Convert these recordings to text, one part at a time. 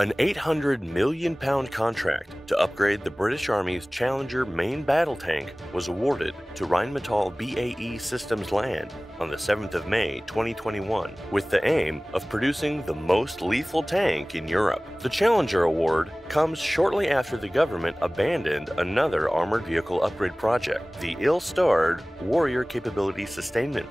An 800 million pound contract to upgrade the British Army's Challenger main battle tank was awarded to Rheinmetall BAE Systems Land on the 7th of May 2021 with the aim of producing the most lethal tank in Europe. The Challenger Award comes shortly after the government abandoned another armored vehicle upgrade project, the ill-starred Warrior Capability Sustainment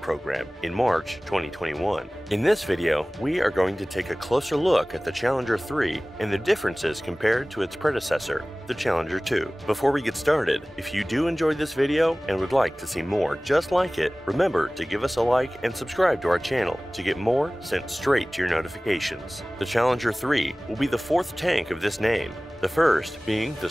Program, in March 2021. In this video, we are going to take a closer look at the Challenger 3 and the differences compared to its predecessor, the Challenger 2. Before we get started, if you do enjoy this video and would like to see more just like it, remember to give us a like and subscribe to our channel to get more sent straight to your notifications. The Challenger 3 will be the fourth tank of this name, the first being the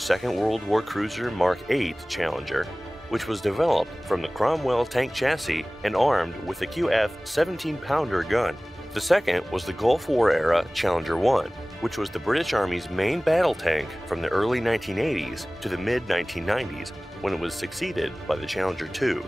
Second World War Cruiser Mark 8 Challenger, which was developed from the Cromwell tank chassis and armed with a QF 17-pounder gun. The second was the Gulf War era Challenger 1, which was the British Army's main battle tank from the early 1980s to the mid 1990s when it was succeeded by the Challenger 2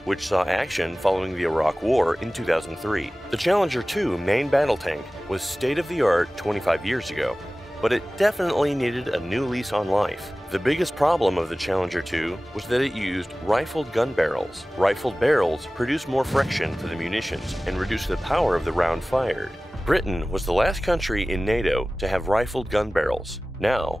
which saw action following the Iraq War in 2003. The Challenger 2 main battle tank was state of the art 25 years ago, but it definitely needed a new lease on life. The biggest problem of the Challenger 2 was that it used rifled gun barrels. Rifled barrels produce more friction for the munitions and reduce the power of the round fired. Britain was the last country in NATO to have rifled gun barrels. Now,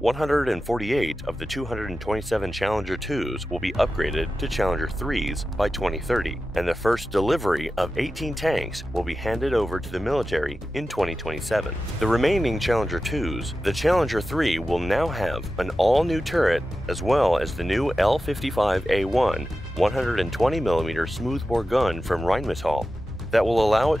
148 of the 227 Challenger 2s will be upgraded to Challenger 3s by 2030, and the first delivery of 18 tanks will be handed over to the military in 2027. The remaining Challenger 2s, the Challenger 3 will now have an all-new turret as well as the new L55A1 120mm smoothbore gun from Rheinmetall that will allow it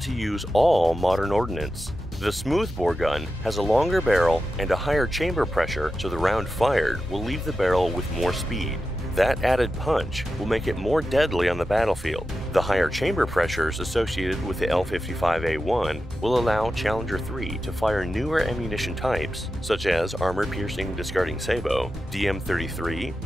to use all modern ordnance. The smoothbore gun has a longer barrel and a higher chamber pressure so the round fired will leave the barrel with more speed. That added punch will make it more deadly on the battlefield. The higher chamber pressures associated with the L55A1 will allow Challenger 3 to fire newer ammunition types, such as armor-piercing discarding sabot, DM33,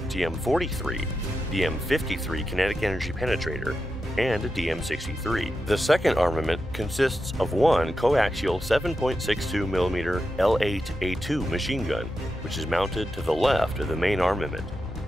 DM43, DM53 kinetic energy penetrator, and a DM63. The second armament consists of one coaxial 7.62mm L8A2 machine gun, which is mounted to the left of the main armament,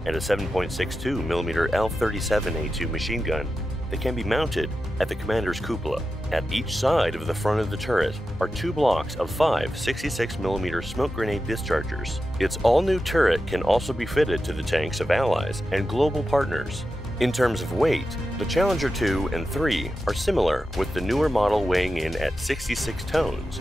and a 7.62mm L37A2 machine gun that can be mounted at the commander's cupola. At each side of the front of the turret are two blocks of five 66mm smoke grenade dischargers. Its all-new turret can also be fitted to the tanks of allies and global partners. In terms of weight, the Challenger 2 and 3 are similar with the newer model weighing in at 66 tons,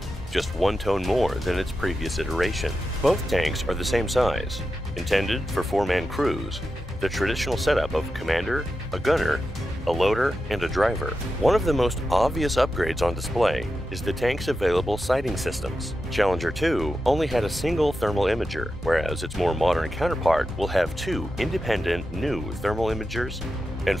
just one tone more than its previous iteration. Both tanks are the same size, intended for four-man crews, the traditional setup of commander, a gunner, a loader, and a driver. One of the most obvious upgrades on display is the tank's available sighting systems. Challenger 2 only had a single thermal imager, whereas its more modern counterpart will have two independent new thermal imagers and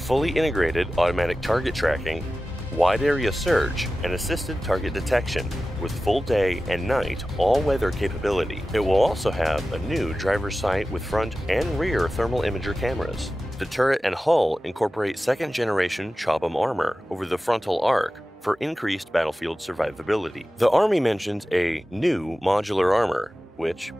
fully integrated automatic target tracking wide area search, and assisted target detection with full day and night all-weather capability. It will also have a new driver's sight with front and rear thermal imager cameras. The turret and hull incorporate second-generation Chobham armor over the frontal arc for increased battlefield survivability. The Army mentions a new modular armor, which,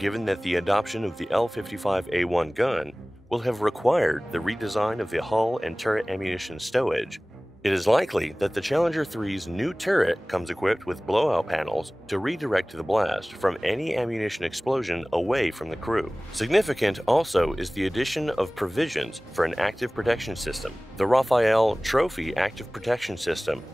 given that the adoption of the L55A1 gun will have required the redesign of the hull and turret ammunition stowage, it is likely that the Challenger 3's new turret comes equipped with blowout panels to redirect the blast from any ammunition explosion away from the crew. Significant also is the addition of provisions for an active protection system. The Rafael Trophy Active Protection System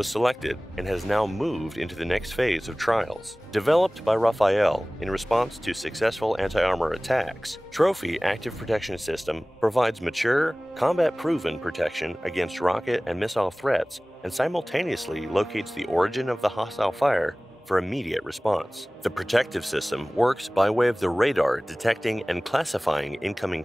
was selected and has now moved into the next phase of trials. Developed by Rafael in response to successful anti-armor attacks, Trophy Active Protection System provides mature, combat-proven protection against rocket and missile threats and simultaneously locates the origin of the hostile fire for immediate response. The protective system works by way of the radar detecting and classifying incoming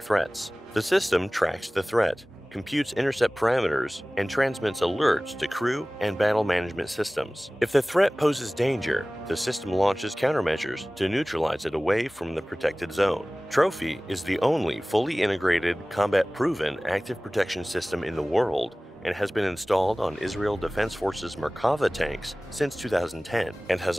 threats. The system tracks the threat, computes intercept parameters, and transmits alerts to crew and battle management systems. If the threat poses danger, the system launches countermeasures to neutralize it away from the protected zone. Trophy is the only fully integrated, combat-proven active protection system in the world and has been installed on Israel Defense Forces Merkava tanks since 2010 and has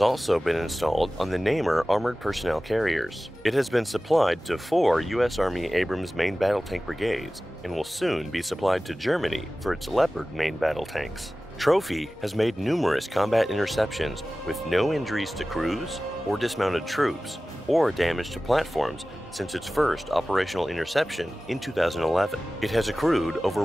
also been installed on the Namer armored personnel carriers. It has been supplied to four U.S. Army Abrams main battle tank brigades and will soon be supplied to Germany for its Leopard main battle tanks. Trophy has made numerous combat interceptions with no injuries to crews or dismounted troops or damage to platforms since its first operational interception in 2011. It has accrued over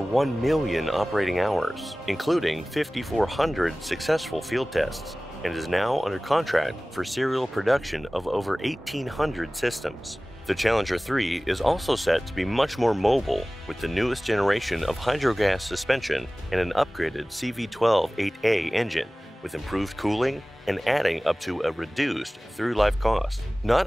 1 million operating hours, including 5,400 successful field tests, and is now under contract for serial production of over 1,800 systems. The Challenger 3 is also set to be much more mobile with the newest generation of hydrogas suspension and an upgraded CV12-8A engine with improved cooling and adding up to a reduced through-life cost. Not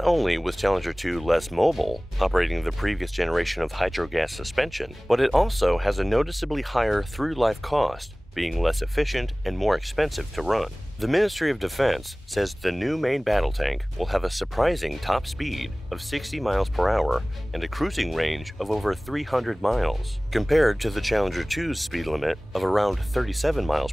only was Challenger 2 less mobile, operating the previous generation of hydrogas suspension, but it also has a noticeably higher through-life cost, being less efficient and more expensive to run. The Ministry of Defense says the new main battle tank will have a surprising top speed of 60 miles per hour and a cruising range of over 300 miles, compared to the Challenger 2's speed limit of around 37 miles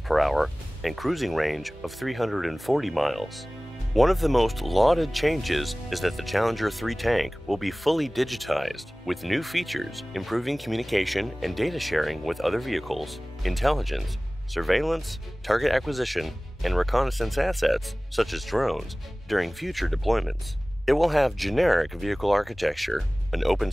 per hour and cruising range of 340 miles. One of the most lauded changes is that the Challenger 3 tank will be fully digitized, with new features improving communication and data sharing with other vehicles, intelligence, surveillance, target acquisition, and reconnaissance assets, such as drones, during future deployments. It will have generic vehicle architecture, an open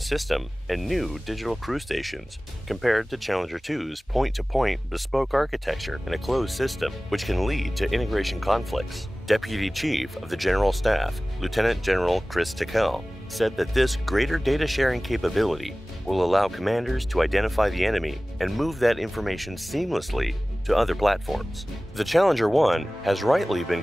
system, and new digital crew stations, compared to Challenger 2's point-to-point bespoke architecture and a closed system, which can lead to integration conflicts. Deputy Chief of the General Staff, Lieutenant General Chris Tickell, said that this greater data sharing capability will allow commanders to identify the enemy and move that information seamlessly to other platforms. The Challenger 1 has rightly been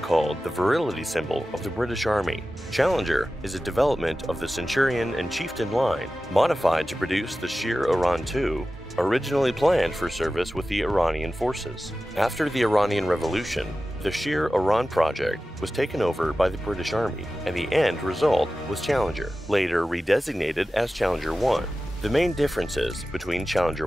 called the virility symbol of the British Army. Challenger is a development of the Centurion and Chieftain line, modified to produce the Shir Iran 2, originally planned for service with the Iranian forces. After the Iranian Revolution, the Shir Iran project was taken over by the British Army, and the end result was Challenger, later redesignated as Challenger 1. The main differences between Challenger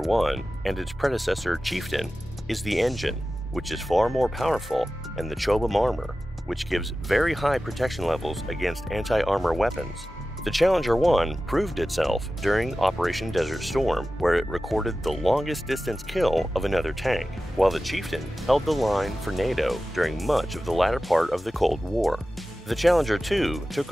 1 and its predecessor Chieftain is the engine, which is far more powerful, and the Chobham armor, which gives very high protection levels against anti-armor weapons. The Challenger 1 proved itself during Operation Desert Storm, where it recorded the longest distance kill of another tank, while the Chieftain held the line for NATO during much of the latter part of the Cold War. The Challenger 2 took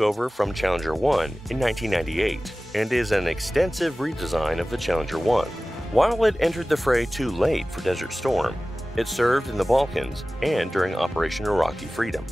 over from Challenger 1 in 1998 and is an extensive redesign of the Challenger 1, while it entered the fray too late for Desert Storm, it served in the Balkans and during Operation Iraqi Freedom.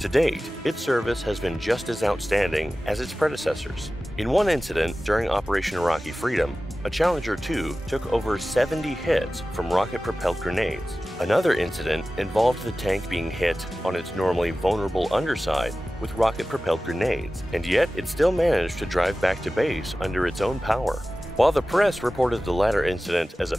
To date, its service has been just as outstanding as its predecessors. In one incident during Operation Iraqi Freedom, a Challenger 2 took over 70 hits from rocket-propelled grenades. Another incident involved the tank being hit on its normally vulnerable underside with rocket-propelled grenades, and yet it still managed to drive back to base under its own power. While the press reported the latter incident as a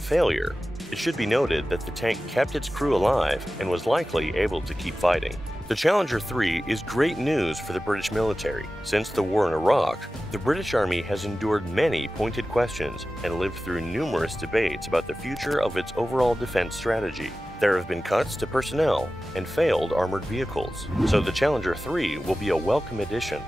failure, it should be noted that the tank kept its crew alive and was likely able to keep fighting. The Challenger 3 is great news for the British military. Since the war in Iraq, the British Army has endured many pointed questions and lived through numerous debates about the future of its overall defense strategy. There have been cuts to personnel and failed armored vehicles, so the Challenger 3 will be a welcome addition.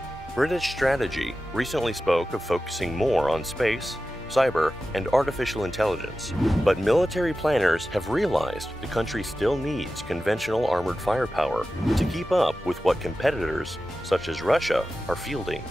British strategy recently spoke of focusing more on space, cyber, and artificial intelligence. But military planners have realized the country still needs conventional armored firepower to keep up with what competitors, such as Russia, are fielding,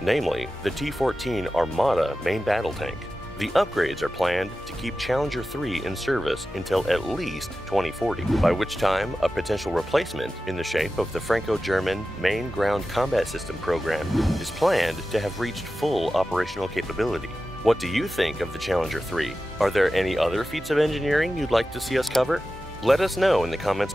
namely the T-14 Armata main battle tank. The upgrades are planned to keep Challenger 3 in service until at least 2040, by which time a potential replacement in the shape of the Franco-German Main Ground Combat System program is planned to have reached full operational capability. What do you think of the Challenger 3? Are there any other feats of engineering you'd like to see us cover? Let us know in the comments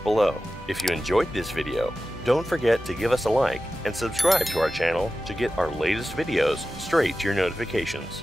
below. If you enjoyed this video, don't forget to give us a like and subscribe to our channel to get our latest videos straight to your notifications.